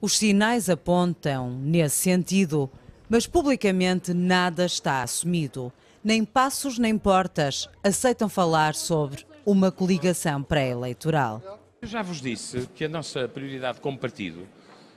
Os sinais apontam nesse sentido, mas publicamente nada está assumido. Nem passos nem portas aceitam falar sobre uma coligação pré-eleitoral. Eu já vos disse que a nossa prioridade como partido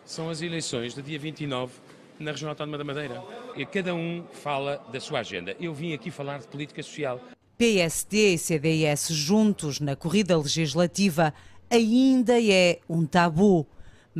são as eleições do dia 29 na Região Autónoma da Madeira. E cada um fala da sua agenda. Eu vim aqui falar de política social. PSD e CDS juntos na corrida legislativa ainda é um tabu.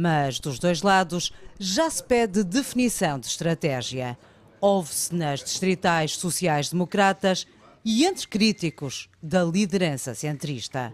Mas dos dois lados já se pede definição de estratégia. Ouve-se nas distritais sociais-democratas e entre críticos da liderança centrista.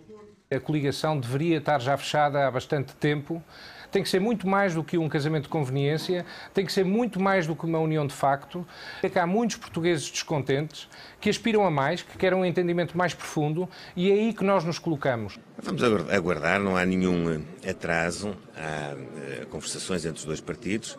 A coligação deveria estar já fechada há bastante tempo. Tem que ser muito mais do que um casamento de conveniência, tem que ser muito mais do que uma união de facto. É que há muitos portugueses descontentes que aspiram a mais, que querem um entendimento mais profundo e é aí que nós nos colocamos. Vamos aguardar, não há nenhum atraso, há eh, conversações entre os dois partidos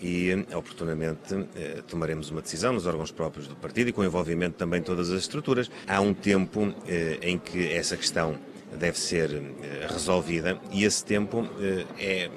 e oportunamente eh, tomaremos uma decisão nos órgãos próprios do partido e com envolvimento também de todas as estruturas. Há um tempo eh, em que essa questão deve ser eh, resolvida e esse tempo eh, é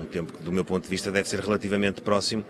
um tempo que, do meu ponto de vista, deve ser relativamente próximo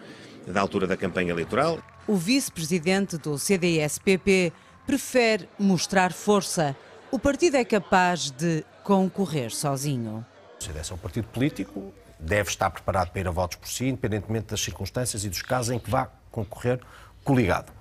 da altura da campanha eleitoral. O vice-presidente do CDS-PP prefere mostrar força. O partido é capaz de concorrer sozinho. O CDS é um partido político, deve estar preparado para ir a votos por si, independentemente das circunstâncias e dos casos em que vá concorrer coligado.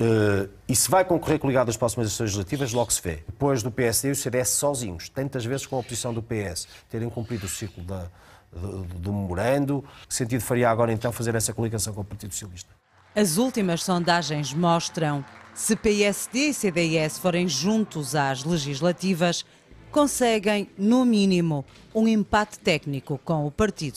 Uh, e se vai concorrer coligado às próximas eleições legislativas, logo se vê. Depois do PSD e o CDS sozinhos, tantas vezes com a oposição do PS, terem cumprido o ciclo da, do, do memorando, que sentido faria agora então fazer essa coligação com o Partido Socialista? As últimas sondagens mostram se PSD e CDS forem juntos às legislativas, conseguem, no mínimo, um empate técnico com o Partido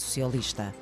Socialista.